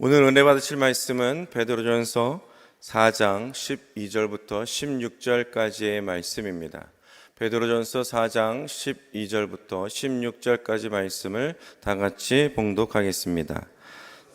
오늘 은혜 받으실 말씀은 베드로전서 4장 12절부터 16절까지의 말씀입니다. 베드로전서 4장 12절부터 16절까지 말씀을 다 같이 봉독하겠습니다.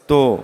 또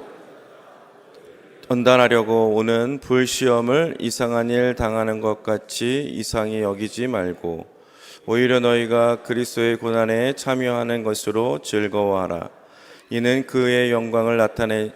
전달하려고 오는 불시험을 이상한 일 당하는 것 같이 이상히 여기지 말고 오히려 너희가 그리스도의 고난에 참여하는 것으로 즐거워하라. 이는 그의 영광을 나타낼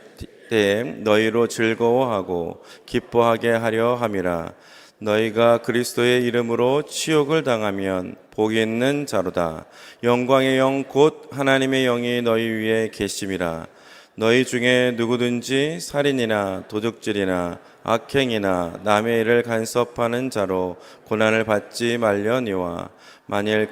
때에 너희로 즐거워하고 기뻐하게 하려 함이라. 너희가 그리스도의 이름으로 치욕을 당하면 복이 있는 자로다. 영광의 영 곧 하나님의 영이 너희 위에 계심이라. 너희 중에 누구든지 살인이나 도둑질이나 악행이나 남의 일을 간섭하는 자로 고난을 받지 말려니와 만일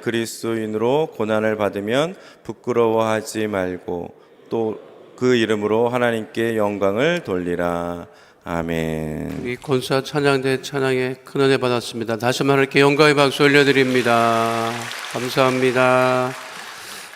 그리스도인으로 고난을 받으면 부끄러워하지 말고 또 그 이름으로 하나님께 영광을 돌리라. 아멘. 이 권사 찬양대 찬양에 큰 은혜 받았습니다. 다시 한번 하나님께 영광의 박수 올려드립니다. 감사합니다.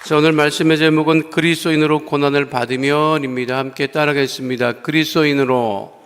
자, 오늘 말씀의 제목은 그리스도인으로 고난을 받으면입니다. 함께 따라하겠습니다. 그리스도인으로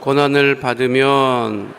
고난을 받으면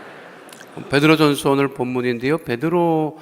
베드로전서 오늘 본문인데요. 베드로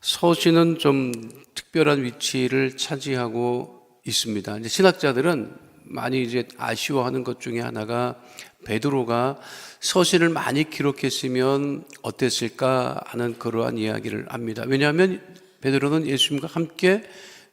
서신은 좀 특별한 위치를 차지하고 있습니다. 이제 신학자들은 많이 이제 아쉬워하는 것 중에 하나가 베드로가 서신을 많이 기록했으면 어땠을까 하는 그러한 이야기를 합니다. 왜냐하면 베드로는 예수님과 함께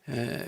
에,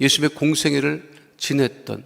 예수님의 공생애를 지냈던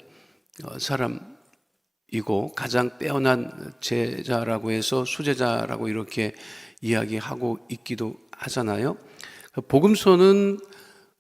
어, 사람이고 가장 빼어난 제자라고 해서 수제자라고 이렇게 이야기하고 있기도 하잖아요. 그 복음서는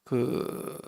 그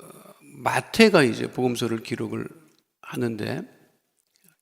마태가 이제 복음서를 기록을 하는데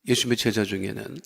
예수님의 제자 중에는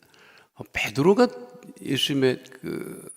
어, 베드로가 예수님의 그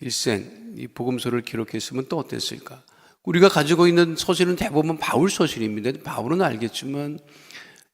일생 이 복음서를 기록했으면 또 어땠을까? 우리가 가지고 있는 서신은 대부분 바울 서신입니다. 바울은 알겠지만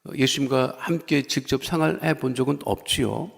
어, 예수님과 함께 직접 생활해 본 적은 없지요.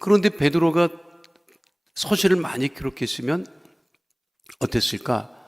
그런데 베드로가 서신을 많이 기록했으면 어땠을까?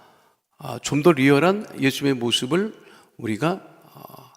아, 좀더 리얼한 예수님의 모습을 우리가 어,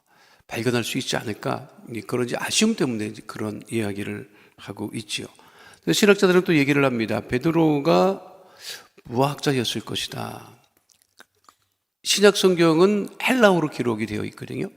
발견할 수 있지 않을까? 그런 이제 아쉬움 때문에 그런 이야기를 하고 있지요. 신학자들은 또 얘기를 합니다. 베드로가 무학자였을 것이다. 신약 성경은 헬라어로 기록이 되어 있거든요.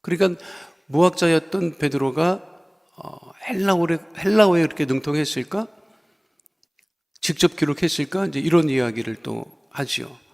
그러니까 무학자였던 베드로가 어, 헬라어에 헬라어에 이렇게 능통했을까? 직접 기록했을까? 이제 이런 이야기를 또 하지요.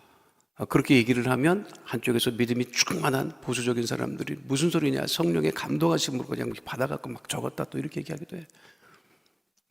아, 그렇게 얘기를 하면 한쪽에서 믿음이 충만한 보수적인 사람들이 무슨 소리냐 성령의 감동하심으로 그냥 받아갖고 막 적었다 또 이렇게 얘기하기도 해.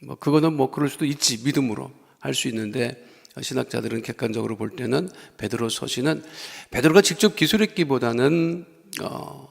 뭐 그거는 뭐 그럴 수도 있지 믿음으로 할 수 있는데 신학자들은 객관적으로 볼 때는 베드로 서신은 베드로가 직접 기술했기보다는 어,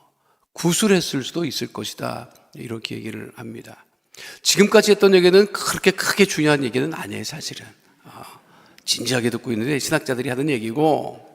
구술했을 수도 있을 것이다 이렇게 얘기를 합니다. 지금까지 했던 얘기는 그렇게 크게 중요한 얘기는 아니에요 사실은. 어, 진지하게 듣고 있는데 신학자들이 하는 얘기고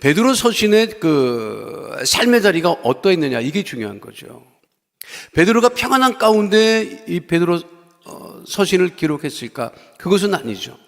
베드로 서신의 그 삶의 자리가 어떠했느냐 이게 중요한 거죠. 베드로가 평안한 가운데 이 베드로 어, 서신을 기록했을까? 그것은 아니죠.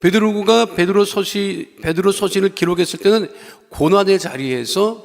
베드로가 베드로 서시 베드로 서신을 기록했을 때는 고난의 자리에서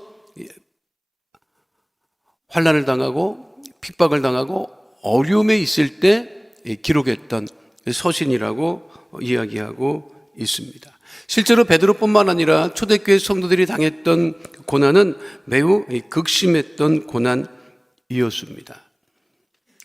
환란을 당하고 핍박을 당하고 어려움에 있을 때 기록했던 서신이라고 이야기하고 있습니다. 실제로 베드로뿐만 아니라 초대교회 성도들이 당했던 고난은 매우 극심했던 고난이었습니다.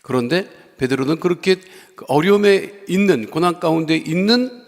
그런데 베드로는 그렇게 어려움에 있는 고난 가운데 있는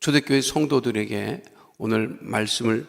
초대교회 성도들에게 오늘 말씀을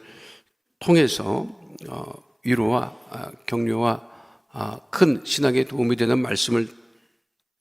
통해서 어, 위로와 아, 격려와 아, 큰 신학에 도움이 되는 말씀을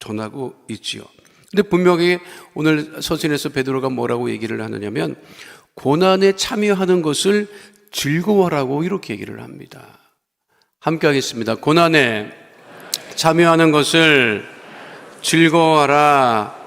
전하고 있지요. 근데 분명히 오늘 서신에서 베드로가 뭐라고 얘기를 하느냐면 고난에 참여하는 것을 즐거워라고 이렇게 얘기를 합니다. 함께 하겠습니다. 고난에 참여하는 것을 즐거워하라.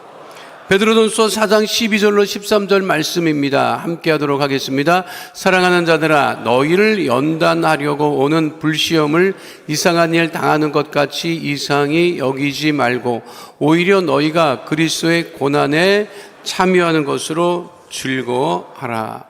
베드로전서 4장 12절로 13절 말씀입니다. 함께 하도록 하겠습니다. 사랑하는 자들아 너희를 연단하려고 오는 불시험을 이상한 일 당하는 것 같이 이상히 여기지 말고 오히려 너희가 그리스도의 고난에 참여하는 것으로 즐거워하라.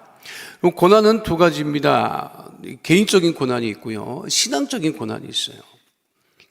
고난은 두 가지입니다. 개인적인 고난이 있고요. 신앙적인 고난이 있어요.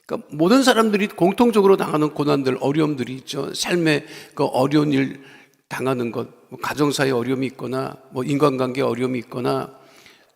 그러니까 모든 사람들이 공통적으로 당하는 고난들, 어려움들이 있죠. 삶의 그 어려운 일 당하는 것, 뭐 가정사의 어려움이 있거나, 뭐 인간관계 어려움이 있거나,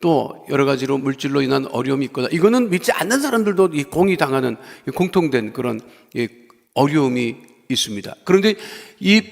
또 여러 가지로 물질로 인한 어려움이 있거나, 이거는 믿지 않는 사람들도 이 공이 당하는 이 공통된 그런 이 어려움이 있습니다. 그런데 이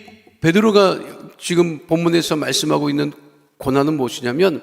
베드로가 지금 본문에서 말씀하고 있는 고난은 무엇이냐면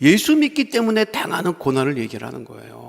예수 믿기 때문에 당하는 고난을 얘기를 하는 거예요.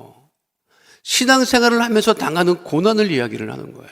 신앙생활을 하면서 당하는 고난을 이야기를 하는 거예요.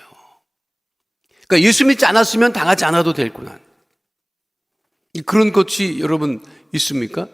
그러니까 예수 믿지 않았으면 당하지 않아도 될 고난. 그런 것이 여러분 있습니까?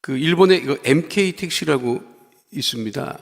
그 일본의 이거 MK 택시라고 있습니다.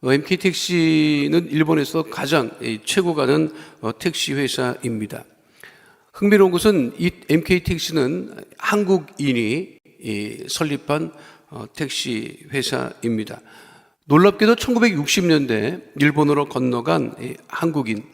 어, MK 택시는 일본에서 가장 이 최고 가는 어, 택시 회사입니다. 흥미로운 것은 이 MK 택시는 한국인이 이 설립한 어, 택시 회사입니다. 놀랍게도 1960년대 일본으로 건너간 이 한국인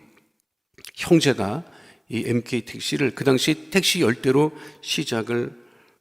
형제가 이 MK 택시를 그 당시 택시 열대로 시작을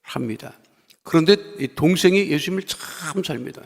합니다. 그런데 이 동생이 예수님을 참 잘 믿어요.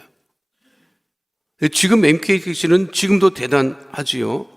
지금 MK 택시는 지금도 대단하지요.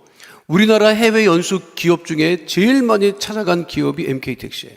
우리나라 해외 연수 기업 중에 제일 많이 찾아간 기업이 MK 택시예요.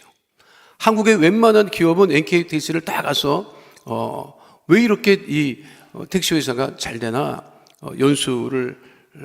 한국의 웬만한 기업은 MK 택시를 다 가서 어, 왜 이렇게 이 어, 택시 회사가 잘 되나 어, 연수를 어,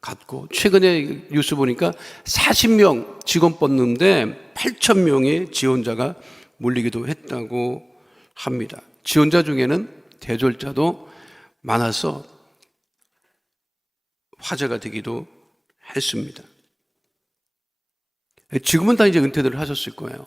갖고 최근에 뉴스 보니까 40명 직원 뽑는데 8천 명의 지원자가 몰리기도 했다고 합니다. 지원자 중에는 대졸자도 많아서 화제가 되기도 했습니다. 지금은 다 이제 은퇴를 하셨을 거예요.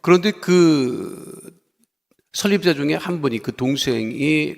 그런데 그 설립자 중에 한 분이 그 동생이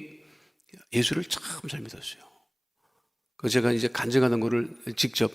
예수를 참 잘 믿었어요. 그 제가 이제 간증하는 거를 직접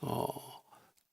어,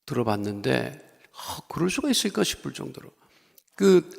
들어봤는데 어, 그럴 수가 있을까 싶을 정도로 그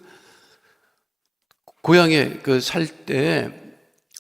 고향에 그 살 때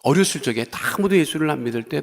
어렸을 적에 다 아무도 예수를 안 믿을 때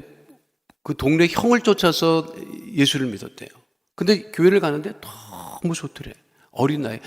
그 동네 형을 쫓아서 예수를 믿었대요. 근데 교회를 가는데 너무 좋더래. 어린 나이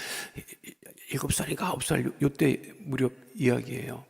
일곱 살인가 아홉 살 요때 무렵 이야기예요.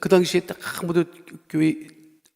그 당시에 딱 아무도 교회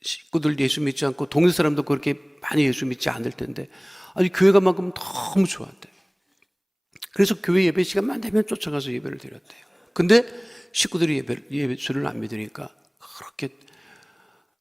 식구들 예수 믿지 않고 동네 사람도 그렇게 많이 예수 믿지 않을 텐데 아니 교회가 만큼 너무 좋았대. 그래서 교회 예배 시간만 되면 쫓아가서 예배를 드렸대요. 근데 식구들이 예배, 예수를 안 믿으니까 그렇게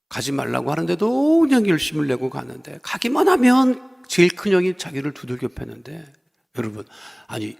가지 말라고 하는데도 그냥 열심을 내고 가는데 가기만 하면 제일 큰 형이 자기를 두들겨 패는데 여러분 아니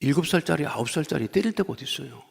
일곱 살짜리 아홉 살짜리 때릴 때가 어디 있어요?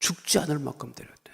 죽지 않을 만큼 때렸대.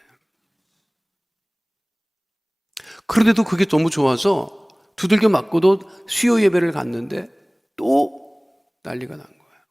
그런데도 그게 너무 좋아서 두들겨 맞고도 수요 예배를 갔는데 또 난리가 난 거예요.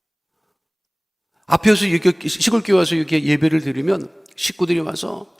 앞에서 시골 교회 와서 이렇게 예배를 드리면 식구들이 와서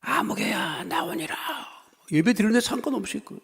아무개야 나오니라 예배 드리는데 상관없이 그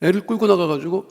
애를 끌고 나가가지고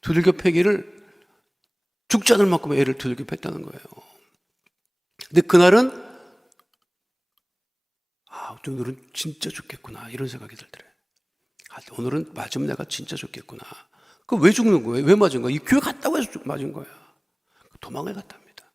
두들겨 패기를 죽지 않을 만큼 애를 두들겨 팼다는 거예요. 근데 그날은 아 오늘은 진짜 죽겠구나 이런 생각이 들더래. 아, 오늘은 맞으면 내가 진짜 죽겠구나. 그 왜 죽는 거예요? 왜 맞은 거야? 이 교회 갔다고 해서 맞은 거야. 도망을 갔답니다.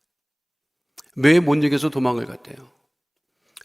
왜못 이겨서 도망을 갔대요?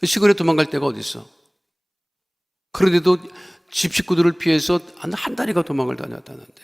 시골에 도망갈 데가 어디 있어? 그런데도 집 식구들을 피해서 한, 한 달이가 도망을 다녔다는데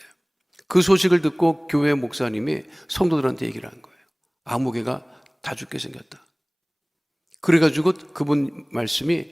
그 소식을 듣고 교회 목사님이 성도들한테 얘기를 한 거예요. 아무개가 다 죽게 생겼다. 그래가지고 그분 말씀이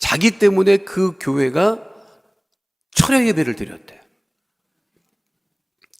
자기 때문에 그 교회가 철야 예배를 드렸대.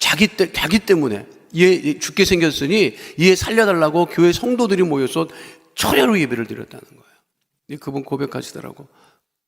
자기 때, 자기 때문에 얘 죽게 생겼으니 얘 살려달라고 교회 성도들이 모여서 철야로 예배를 드렸다는 거예요. 그분 고백하시더라고.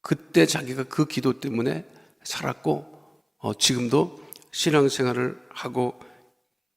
그때 자기가 그 기도 때문에 살았고 어, 지금도 신앙생활을 하고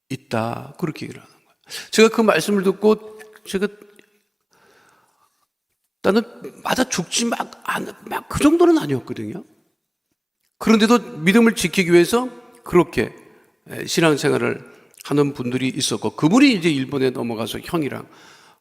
있다 그렇게 얘기를 하는 거예요. 제가 그 말씀을 듣고 제가 나는 맞아 죽지 막 막 그 정도는 아니었거든요. 그런데도 믿음을 지키기 위해서 그렇게 신앙생활을 하는 분들이 있었고 그분이 이제 일본에 넘어가서 형이랑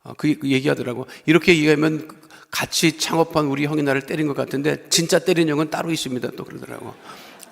어, 그 얘기하더라고. 이렇게 얘기하면 같이 창업한 우리 형이 나를 때린 것 같은데 진짜 때린 형은 따로 있습니다. 또 그러더라고.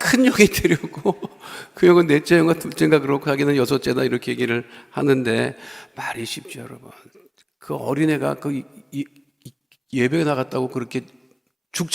큰 형이 되려고 그 형은 넷째 형과 둘째인가 그렇고 하기는 여섯째다 이렇게 얘기를 하는데 말이 쉽죠 여러분. 그 어린애가 그 이- 예배에 나갔다고 그렇게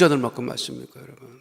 않을 만큼 맞습니까 여러분?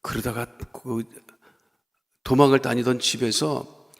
그러다가 그 도망을 다니던 집에서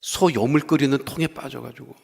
소 염을 끓이는 통에 빠져가지고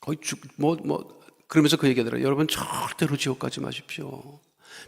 거의 죽, 뭐, 뭐, 그러면서 그 얘기 하더라고요. 여러분 절대로 지옥 가지 마십시오.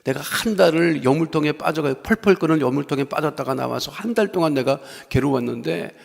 내가 한 달을 여물통에 빠져가 펄펄 끓는 여물통에 빠졌다가 나와서 한 달 동안 내가 괴로웠는데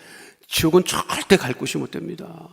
지옥은 절대 갈 곳이 못 됩니다.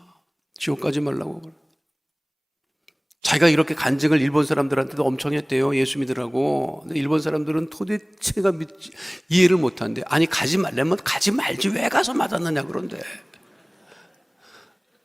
지옥 가지 말라고. 자기가 이렇게 간증을 일본 사람들한테도 엄청 했대요. 예수 믿으라고. 일본 사람들은 도대체가 믿지, 이해를 못 한대. 아니, 가지 말려면 가지 말지. 왜 가서 맞았느냐, 그런데.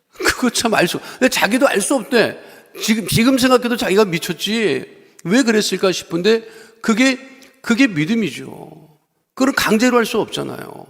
그거 참 알 수, 근데 자기도 알 수 없대. 지금, 지금 생각해도 자기가 미쳤지. 왜 그랬을까 싶은데, 그게, 그게 믿음이죠. 그걸 강제로 할 수 없잖아요.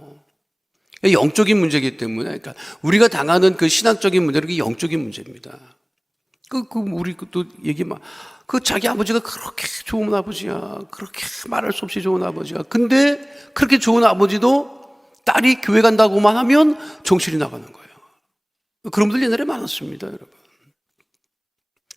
영적인 문제이기 때문에, 그러니까 우리가 당하는 그 신학적인 문제는 영적인 문제입니다. 그, 그, 우리 또 얘기 막, 그 자기 아버지가 그렇게 좋은 아버지야. 그렇게 말할 수 없이 좋은 아버지야. 근데 그렇게 좋은 아버지도 딸이 교회 간다고만 하면 정신이 나가는 거예요. 그런 분들 옛날에 많았습니다, 여러분.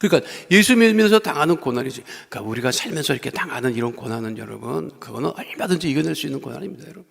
그러니까 예수 믿으면서 당하는 고난이지. 그러니까 우리가 살면서 이렇게 당하는 이런 고난은 여러분, 그거는 얼마든지 이겨낼 수 있는 고난입니다, 여러분.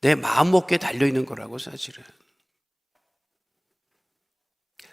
내 마음 먹기에 달려 있는 거라고, 사실은.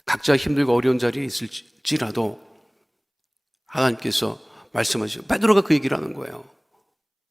각자 힘들고 어려운 자리에 있을지라도 하나님께서 말씀하시고 베드로가 그 얘기를 하는 거예요.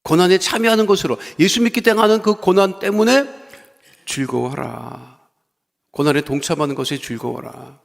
고난에 참여하는 것으로 예수 믿기 당하는 그 고난 때문에 즐거워하라. 고난에 동참하는 것에 즐거워라.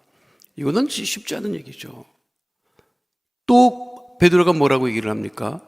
이거는 쉽지 않은 얘기죠. 또 베드로가 뭐라고 얘기를 합니까?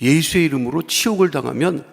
예수의 이름으로 치욕을 당하면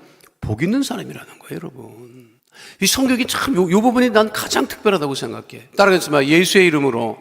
복 있는 사람이라는 거예요, 여러분. 이 성격이 참, 요, 요 부분이 난 가장 특별하다고 생각해. 따라가겠습니다. 예수의 이름으로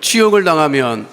치욕을 당하면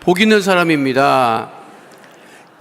복 있는 사람입니다.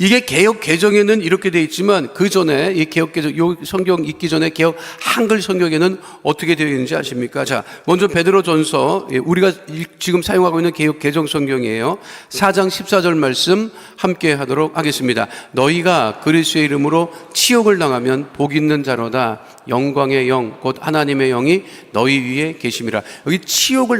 이게 개혁 개정에는 이렇게 돼 있지만 그 전에 이 개혁 개정 요 성경 읽기 전에 개혁 한글 성경에는 어떻게 되어 있는지 아십니까? 자, 먼저 베드로전서 예, 우리가 일- 지금 사용하고 있는 개혁 개정 성경이에요. 4장 14절 말씀 함께 하도록 하겠습니다. 너희가 그리스도의 이름으로 치욕을 당하면 복 있는 자로다. 영광의 영 곧 하나님의 영이 너희 위에 계심이라. 여기 치욕을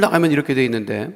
당하면 이렇게 되어 있는데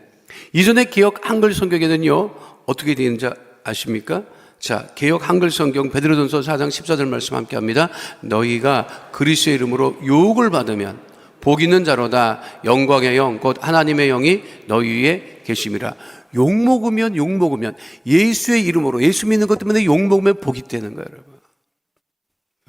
이전에 개혁 한글 성경에는요. 어떻게 되어 있는지 아십니까? 자, 개혁 한글 성경 베드로전서 4장 14절 말씀 함께 합니다. 너희가 그리스도의 이름으로 욕을 받으면 복 있는 자로다. 영광의 영, 곧 하나님의 영이 너희 위에 계심이라. 욕 먹으면 욕 먹으면 예수의 이름으로 예수 믿는 것 때문에 욕 먹으면 복이 되는 거예요, 여러분.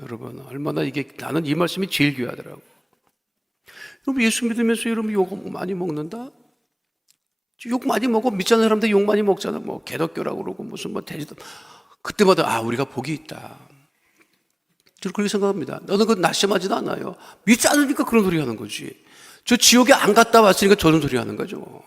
여러분, 얼마나 이게 나는 이 말씀이 제일 귀하더라고. 여러분 예수 믿으면서 여러분 욕 많이 먹는다? 욕 많이 먹어 믿지 않는 사람들 욕 많이 먹잖아. 뭐 개덕교라고 그러고 무슨 뭐 돼지도 그때마다 아 우리가 복이 있다. 저는 그렇게 생각합니다. 너는 그 낙심하지도 않아요. 믿지 않으니까 그런 소리 하는 거지. 저 지옥에 안 갔다 왔으니까 저런 소리 하는 거죠.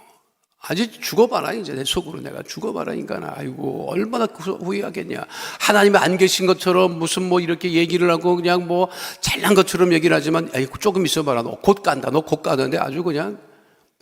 아직 죽어봐라 이제 내 속으로 내가 죽어봐라 인간아 아이고 얼마나 후회하겠냐 하나님이 안 계신 것처럼 무슨 뭐 이렇게 얘기를 하고 그냥 뭐 잘난 것처럼 얘기를 하지만 아이 조금 있어봐라 너 곧 간다 너 곧 가는데 아주 그냥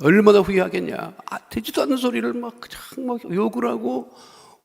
얼마나 후회하겠냐. 아, 되지도 않는 소리를 막 그냥 막 욕을 하고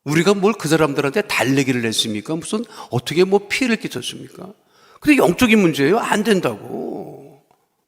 우리가 뭘 그 사람들한테 달래기를 했습니까? 무슨 어떻게 뭐 피해를 끼쳤습니까? 근데 영적인 문제예요. 안 된다고.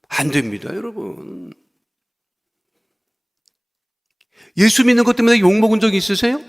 안 됩니다, 여러분. 예수 믿는 것 때문에 욕 먹은 적 있으세요?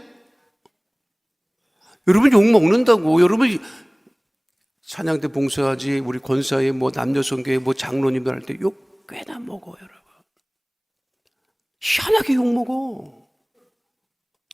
여러분 욕 먹는다고. 여러분 찬양 때 봉사하지 우리 권사에 뭐 남녀 성교회 뭐 장로님들 할 때 욕 꽤나 먹어, 여러분. 희한하게 욕 먹어.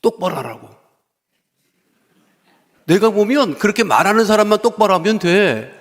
똑바로 하라고. 내가 보면 그렇게 말하는 사람만 똑바로 하면 돼.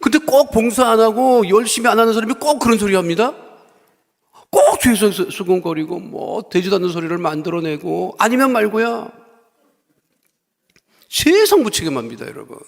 근데 꼭 봉사 안 하고 열심히 안 하는 사람이 꼭 그런 소리 합니다. 꼭 수- 수근거리고 뭐 되지도 않는 소리를 만들어내고 아니면 말고야. 세상 무책임합니다, 여러분.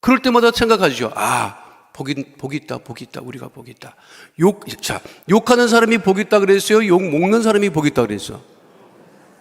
그럴 때마다 생각하죠. 아, 복이, 복이 있다, 복이 있다, 우리가 복이 있다. 욕, 자, 욕하는 사람이 복이 있다 그랬어요? 욕 먹는 사람이 복이 있다 그랬어?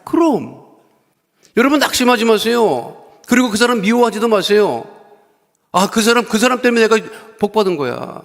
그럼. 여러분 낙심하지 마세요. 그리고 그 사람 미워하지도 마세요. 아, 그 사람, 그 사람 때문에 내가 복 받은 거야.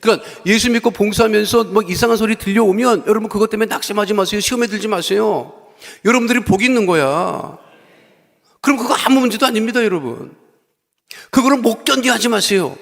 그러니까 예수 믿고 봉사하면서 뭐 이상한 소리 들려오면 여러분 그것 때문에 낙심하지 마세요. 시험에 들지 마세요. 여러분들이 복 있는 거야. 그럼 그거 아무 문제도 아닙니다, 여러분. 그거를 못 견디하지 마세요.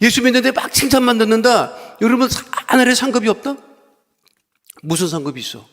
예수 믿는데 막 칭찬만 듣는다. 여러분 하늘에 상급이 없다? 무슨 상급이 있어?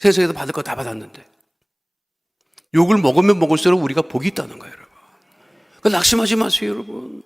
세상에서 받을 거 다 받았는데. 욕을 먹으면 먹을수록 우리가 복이 있다는 거예요, 여러분. 그 낙심하지 마세요, 여러분.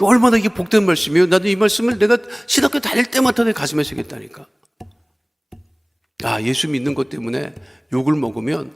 얼마나 이게 복된 말씀이에요. 나도 이 말씀을 내가 신학교 다닐 때마다 내 가슴에 새겼다니까. 아, 예수 믿는 것 때문에 욕을 먹으면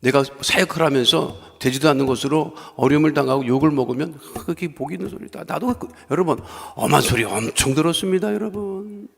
내가 사역을 하면서 되지도 않는 것으로 어려움을 당하고 욕을 먹으면 그게 복 있는 소리다. 나도 그- 여러분 엄한 소리 엄청 들었습니다, 여러분.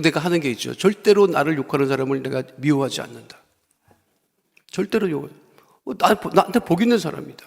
내가 하는 게 있죠. 절대로 나를 욕하는 사람을 내가 미워하지 않는다. 절대로 욕. 어, 나, 나한테 복 있는 사람이다.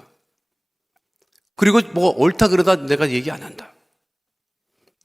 그리고 뭐 옳다 그러다 내가 얘기 안 한다.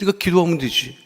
네가 기도하면 되지.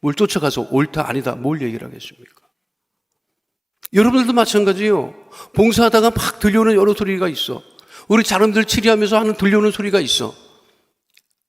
뭘 쫓아가서 옳다 아니다 뭘 얘기를 하겠습니까? 여러분들도 마찬가지예요. 봉사하다가 막 들려오는 여러 소리가 있어. 우리 자람들 치리하면서 하는 들려오는 소리가 있어.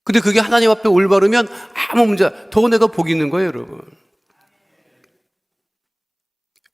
근데 그게 하나님 앞에 올바르면 아무 문제, 더 내가 복 있는 거예요, 여러분.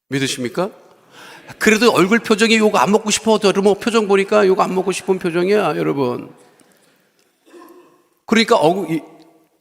믿으십니까? 그래도 얼굴 표정이 요거 안 먹고 싶어. 여러분 표정 보니까 요거 안 먹고 싶은 표정이야, 여러분. 그러니까 이-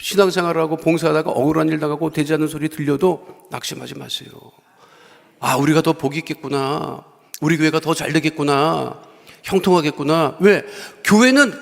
신앙생활하고 봉사하다가 억울한 일 당하고 되지 않는 소리 들려도 낙심하지 마세요. 아, 우리가 더 복이 있겠구나. 우리 교회가 더 잘 되겠구나. 형통하겠구나. 왜? 교회는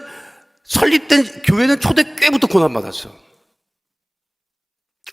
설립된, 교회는 초대교회부터 고난받았어.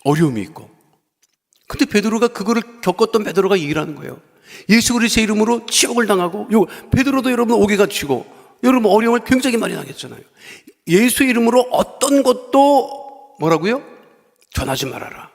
어려움이 있고. 근데 베드로가 그거를 겪었던 베드로가 얘기를 하는 거예요. 예수 그리스도의 이름으로 치욕을 당하고, 요, 베드로도 여러분 오개가 치고, 여러분 어려움을 굉장히 많이 당했잖아요. 예수 이름으로 어떤 것도 뭐라고요? 전하지 말아라.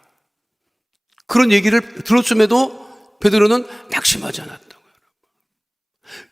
그런 얘기를 들었음에도 베드로는 낙심하지 않았다고요.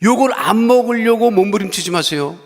요걸 안 먹으려고 몸부림치지 마세요.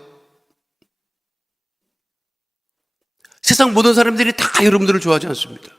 세상 모든 사람들이 다 여러분들을 좋아하지 않습니다.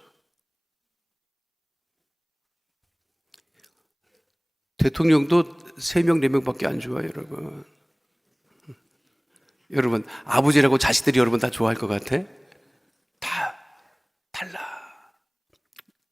대통령도 3명, 4명밖에 안 좋아요, 여러분. 여러분, 아버지라고 자식들이 여러분 다 좋아할 것 같아? 다 달라.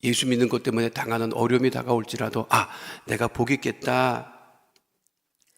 예수 믿는 것 때문에 당하는 어려움이 다가올지라도, 아, 내가 복 있겠다.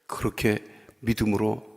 그렇게 믿음으로,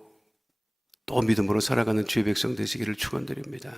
또 믿음으로 살아가는 주의 백성 되시기를 축원드립니다.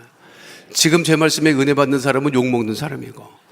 지금 제 말씀에 은혜 받는 사람은 욕 먹는 사람이고,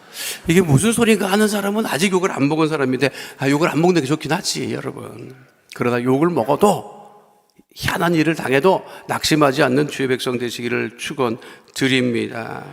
이게 무슨 소리인가 하는 사람은 아직 욕을 안 먹은 사람인데, 아, 욕을 안 먹는 게 좋긴 하지, 여러분. 그러나 욕을 먹어도 희한한 일을 당해도 낙심하지 않는 주의 백성 되시기를 축원드립니다.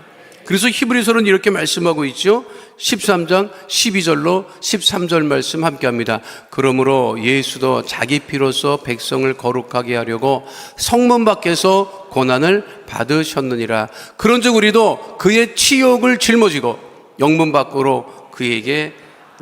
그래서 히브리서는 이렇게 말씀하고 있죠. 13장 12절로 13절 말씀 함께 합니다. 그러므로 예수도 자기 피로서 백성을 거룩하게 하려고 성문 밖에서 고난을 받으셨느니라. 그런즉 우리도 그의 치욕을 짊어지고 영문 밖으로 그에게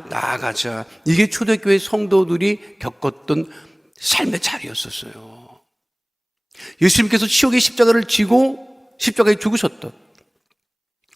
나아가자. 이게 초대교회 성도들이 겪었던 삶의 자리였었어요. 예수님께서 치욕의 십자가를 지고 십자가에 죽으셨던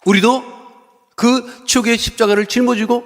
우리도 그 치욕의 십자가를 짊어지고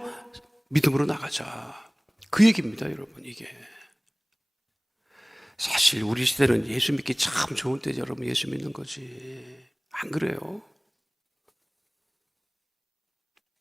믿음으로 나가자. 그 얘기입니다, 여러분, 이게. 사실 우리 시대는 예수 믿기 참 좋은 때죠, 여러분. 예수 믿는 거지. 안 그래요?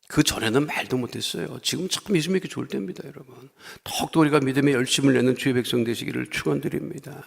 그 전에는 말도 못했어요. 지금 참 예수 믿기 좋을 때입니다, 여러분. 더욱더 우리가 믿음에 열심을 내는 주의 백성 되시기를 축원드립니다.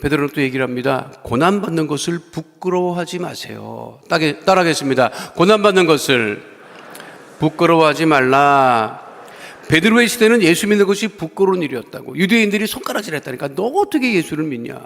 베드로는 또 얘기를 합니다. 고난 받는 것을 부끄러워하지 마세요. 따라하겠습니다. 고난 받는 것을 부끄러워하지 말라. 베드로의 시대는 예수 믿는 것이 부끄러운 일이었다고. 유대인들이 손가락질 했다니까. 너 어떻게 예수를 믿냐?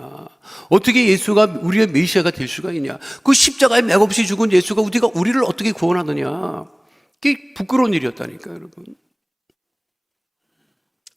어떻게 예수가 우리의 메시아가 될 수가 있냐? 그 십자가에 맥없이 죽은 예수가 우리가 우리를 어떻게 구원하느냐? 그게 부끄러운 일이었다니까, 여러분.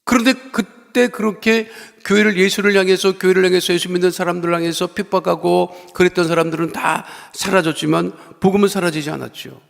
그런데 그때 그렇게 교회를 예수를 향해서 교회를 향해서 예수 믿는 사람들을 향해서 핍박하고 그랬던 사람들은 다 사라졌지만 복음은 사라지지 않았죠.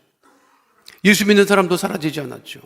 예수 믿는 사람도 사라지지 않았죠.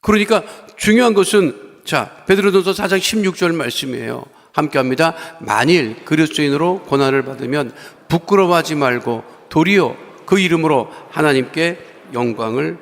그러니까 중요한 것은 자 베드로전서 4장 16절 말씀이에요. 함께 합니다. 만일 그리스도인으로 고난을 받으면 부끄러워하지 말고 도리어 그 이름으로 하나님께 영광을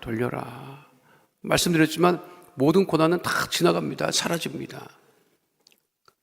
돌려라. 말씀드렸지만 모든 고난은 다 지나갑니다. 사라집니다.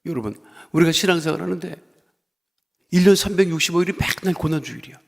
여러분, 우리가 신앙생활 하는데 1년 365일이 맨날 고난주일이야.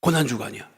고난주가 아니야.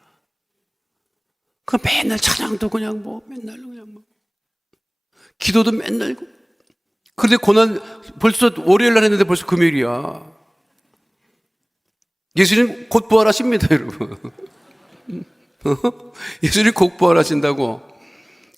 그 맨날 찬양도 그냥 뭐 맨날 그냥 뭐 기도도 맨날 그- 그런데 고난 벌써 월요일 날 했는데 벌써 금요일이야. 예수님 곧 부활하십니다, 여러분. 어? 예수님 곧 부활하신다고.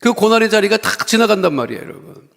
그 고난의 자리가 다 지나간단 말이에요, 여러분.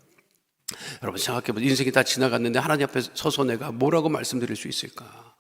여러분 생각해보세요. 인생이 다 지나갔는데 하나님 앞에 서서 내가 뭐라고 말씀드릴 수 있을까?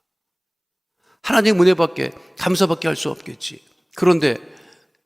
하나님 은혜 밖에 감사밖에 할 수 없겠지. 그런데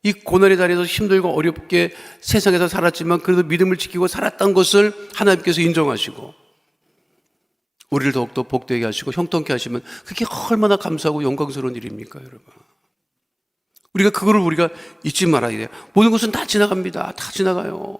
이 고난의 자리에서 힘들고 어렵게 세상에서 살았지만 그래도 믿음을 지키고 살았던 것을 하나님께서 인정하시고 우리를 더욱더 복되게 하시고 형통케 하시면 그게 얼마나 감사하고 영광스러운 일입니까, 여러분? 우리가 그거를 우리가 잊지 말아야 돼요. 모든 것은 다 지나갑니다. 다 지나가요.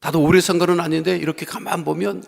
나도 오래 산 거는 아닌데 이렇게 가만 보면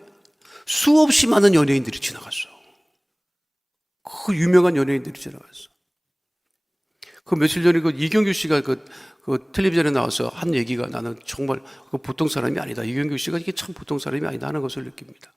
수없이 많은 연예인들이 지나갔어. 그 유명한 연예인들이 지나갔어. 그 며칠 전에 그 이경규 씨가 그, 그 텔레비전에 나와서 한 얘기가 나는 정말 그 보통 사람이 아니다. 이경규 씨가 이게 참 보통 사람이 아니다 하는 것을 느낍니다.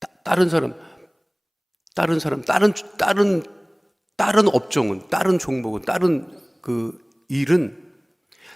따, 다른 사람, 다른 사람, 다른, 다른, 다른 업종은, 다른 종목은, 다른 그 일은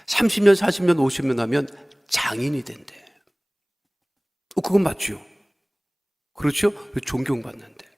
30년, 40년, 50년 하면 장인이 된대. 어, 그건 맞죠. 그렇죠? 존경받는데.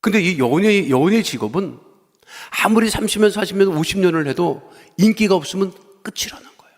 근데 이 연예, 연예 직업은 아무리 30년, 40년, 50년을 해도 인기가 없으면 끝이라는 거야.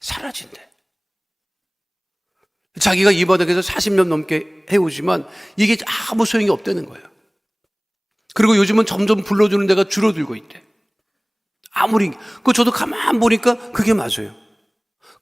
사라진대. 자기가 이 바닥에서 40년 넘게 해오지만 이게 아무 소용이 없다는 거야. 그리고 요즘은 점점 불러주는 데가 줄어들고 있대. 아무리, 그 저도 가만 보니까 그게 맞아요.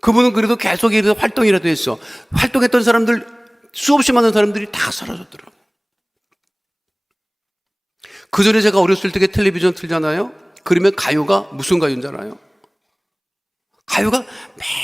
그분은 그래도 계속 이래도 활동이라도 했어. 활동했던 사람들, 수없이 많은 사람들이 다 사라졌더라고. 그 전에 제가 어렸을 때 텔레비전 틀잖아요? 그러면 가요가 무슨 가요인 줄 알아요? 가요가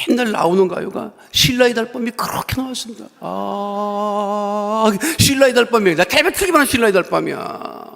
맨날 나오는 가요가 신라의 달밤이 그렇게 나왔습니다. 아, 신라의 달밤이야. 나 텔레비 틀기만 하면 신라의 달밤이야.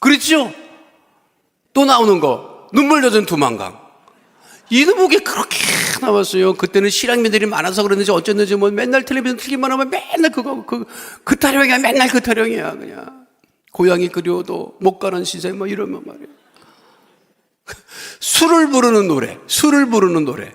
그렇죠? 또 나오는 거 눈물 젖은 두만강 이놈의 그렇게 나왔어요. 그때는 실향민들이 많아서 그랬는지 어쨌는지 뭐 맨날 텔레비전 틀기만 하면 맨날 그거 그, 그 타령이야 맨날 그 타령이야 그냥 고양이 그려도 못 가는 시세 뭐 이러면 말이야. 술을 부르는 노래, 술을 부르는 노래.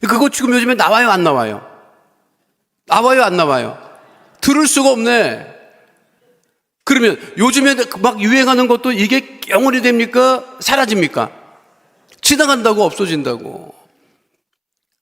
그거 지금 요즘에 나와요 안 나와요? 나와요 안 나와요? 들을 수가 없네. 그러면 요즘에 막 유행하는 것도 이게 영원히 됩니까? 사라집니까? 지나간다고 없어진다고.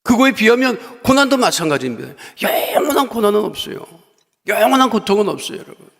그거에 비하면 고난도 마찬가지입니다. 영원한 고난은 없어요. 영원한 고통은 없어요, 여러분.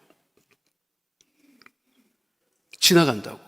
지나간다고.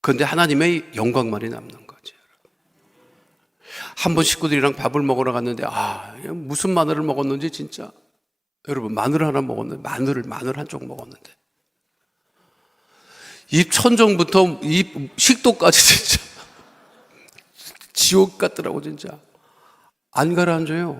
그런데 하나님의 영광만이 남는 거죠. 한 번 식구들이랑 밥을 먹으러 갔는데, 아, 무슨 마늘을 먹었는지 진짜. 여러분 마늘 하나 먹었는데 마늘을 마늘 한 쪽 먹었는데 입 천정부터 입 식도까지 진짜 지옥 같더라고 진짜 안 가라앉아요.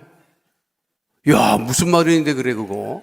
야 무슨 말인데 그래 그거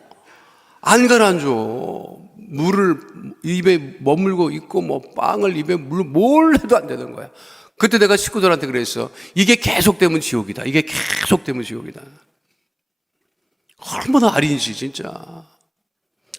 안 가라앉아. 물을 입에 머물고 있고 뭐 빵을 입에 물 뭘 해도 안 되는 거야. 그때 내가 식구들한테 그랬어. 이게 계속되면 지옥이다. 이게 계속되면 지옥이다. 얼마나 아린지 진짜.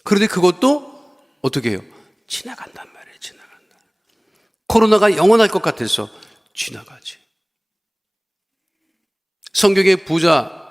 그런데 그것도 어떻게 해요? 지나간단 말이에요. 지나간다. 코로나가 영원할 것 같아서 지나가지. 성경에 부자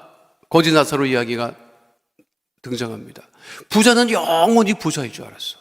거지 나사로 이야기가 등장합니다. 부자는 영원히 부자인 줄 알았어.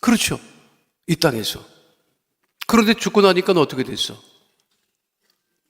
그렇죠. 이 땅에서. 그런데 죽고 나니까 어떻게 됐어?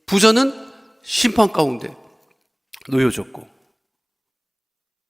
부자는 심판 가운데 놓여졌고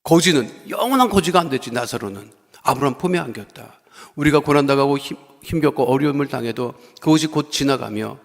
거지는 영원한 거지가 안 됐지 나사로는 아브라함 품에 안겼다. 우리가 고난 당하고 힘, 힘겹고 어려움을 당해도 그것이 곧 지나가며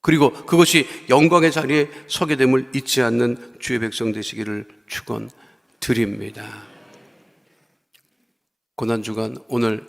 그리고 그것이 영광의 자리에 서게 됨을 잊지 않는 주의 백성 되시기를 축원 드립니다. 고난 주간 오늘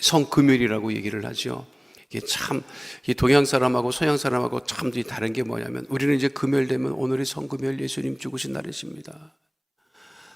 성금요일이라고 얘기를 하죠. 이게 참, 이 동양 사람하고 서양 사람하고 참 다른 게 뭐냐면 우리는 이제 금요일 되면 오늘이 성금요일 예수님 죽으신 날이십니다.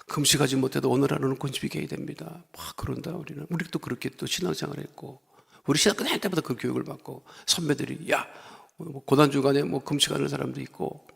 금식하지 못해도 오늘 하루는 금식해야 됩니다. 막 그런다 우리는 우리도 그렇게 또 신앙생활을 했고 우리 신학교 다닐 때부터 그 교육을 받고 선배들이 야뭐 고난 주간에 뭐 금식하는 사람도 있고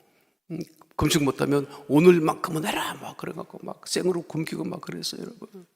음, 금식 못하면 오늘만큼은 해라 막 그래갖고 막 생으로 굶기고 막 그랬어요 여러분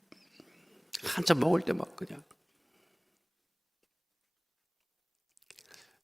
한참 먹을 때 막 그냥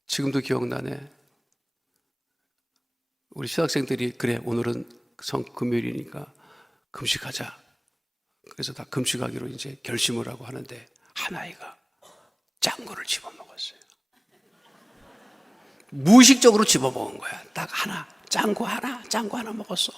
지금도 기억나네 우리 신학생들이 그래 오늘은 성 금요일이니까 금식하자 그래서 다 금식하기로 이제 결심을 하고 하는데 한 아이가 짱구를 집어먹었어요 무의식적으로 집어먹은 거야. 딱 하나. 짱구 하나, 짱구 하나 먹었어.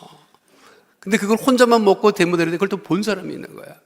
근데 그걸 혼자만 먹고 대모되는데 그걸 또 본 사람이 있는 거야.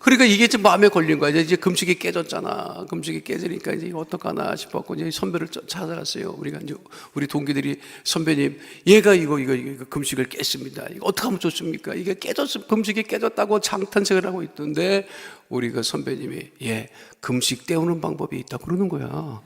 그러니까 이게 좀 마음에 걸린 거야. 이제 금식이 깨졌잖아. 금식이 깨지니까 이제 이거 어떡하나 싶었고 이제 선배를 쫓- 찾아갔어요. 우리가 이제 우리 동기들이 선배님, 얘가 이거 이거 이거 금식을 깼습니다. 이거 어떻게 하면 좋습니까? 이게 깨졌 금식이 깨졌다고 장탄식을 하고 있던데 우리 그 선배님이 예 금식 때우는 방법이 있다 그러는 거야.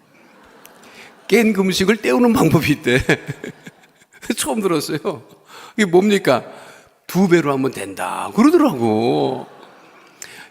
깬 금식을 때우는 방법이 있대. 처음 들었어요. 이게 뭡니까? 두 배로 하면 된다. 그러더라고.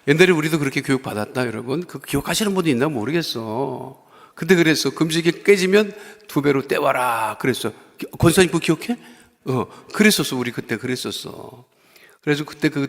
옛날에 우리도 그렇게 교육 받았다, 여러분. 그 기억하시는 분도 있나 모르겠어. 근데 그랬어. 금식이 깨지면 두 배로 떼와라. 그랬어. 권사님 그거 기억해? 어, 그랬었어. 우리 그때 그랬었어. 그래서 그때 그,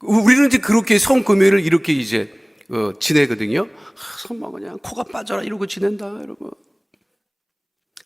우리는 이제 그렇게 성금요일을 이렇게 이제, 어, 지내거든요. 아, 정말 그냥 코가 빠져라 이러고 지낸다, 여러분.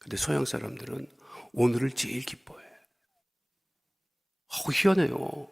근데 서양 사람들은 오늘을 제일 기뻐해. 어, 희한해요.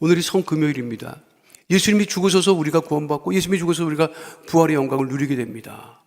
오늘이 성금요일입니다. 예수님이 죽으셔서 우리가 구원받고 예수님이 죽어서 우리가 부활의 영광을 누리게 됩니다.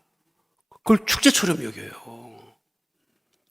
그걸 축제처럼 여겨요.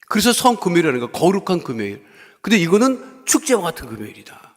그래서 성금요일이라는 거 거룩한 금요일. 근데 이거는 축제와 같은 금요일이다.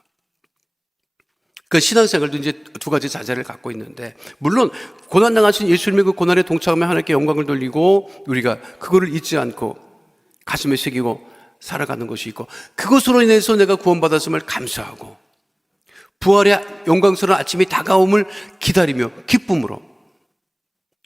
그 신앙생활도 이제 두 가지 자세를 갖고 있는데 물론 고난 당하신 예수님의 그 고난에 동참하며 하나님께 영광을 돌리고 우리가 그거를 잊지 않고 가슴에 새기고 살아가는 것이 있고 그것으로 인해서 내가 구원받았음을 감사하고 부활의 영광스러운 아침이 다가옴을 기다리며 기쁨으로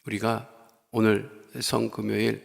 우리가 오늘 성금요일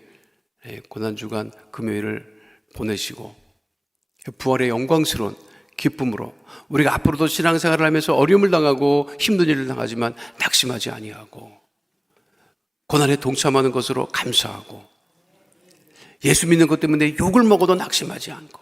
예, 고난주간 금요일을 보내시고 부활의 영광스러운 기쁨으로 우리가 앞으로도 신앙생활을 하면서 어려움을 당하고 힘든 일을 당하지만 낙심하지 아니하고 고난에 동참하는 것으로 감사하고 예수 믿는 것 때문에 욕을 먹어도 낙심하지 않고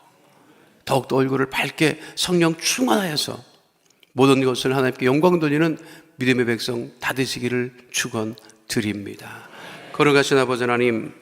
더욱더 얼굴을 밝게 성령 충만하여서 모든 것을 하나님께 영광 돌리는 믿음의 백성 다 되시기를 축원드립니다. 걸어가신 아버지 하나님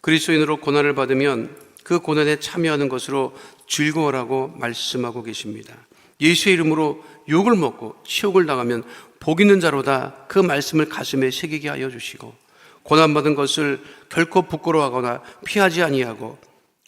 그리스도인으로 고난을 받으면 그 고난에 참여하는 것으로 즐거워라고 말씀하고 계십니다. 예수의 이름으로 욕을 먹고 치욕을 당하면 복 있는 자로다 그 말씀을 가슴에 새기게 하여 주시고 고난받은 것을 결코 부끄러워하거나 피하지 아니하고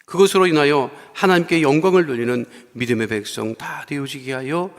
그것으로 인하여 하나님께 영광을 돌리는 믿음의 백성 다 되어지게 하여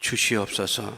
주시옵소서.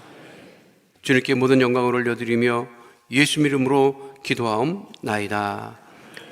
주님께 모든 영광을 올려드리며 예수 이름으로 기도하옵나이다.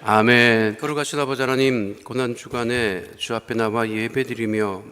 아멘. 걸어가신 아버지 하나님, 고난 주간에 주 앞에 나와 예배드리며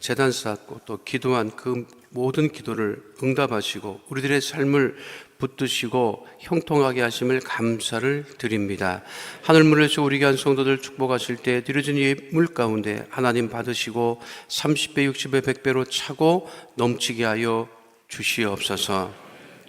재단 쌓고 또 기도한 그 모든 기도를 응답하시고 우리들의 삶을 붙드시고 형통하게 하심을 감사를 드립니다. 하늘문에서 우리 교한 성도들 축복하실 때 드려진 예물 가운데 하나님 받으시고 30배, 60배, 100배로 차고 넘치게 하여 주시옵소서.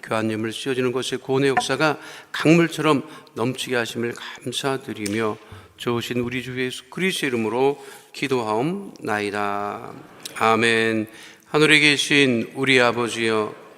교환님을 씌워지는 것의 구원의 역사가 강물처럼 넘치게 하심을 감사드리며 좋으신 우리 주 예수 그리스도 이름으로 기도하옵나이다. 아멘. 하늘에 계신 우리 아버지여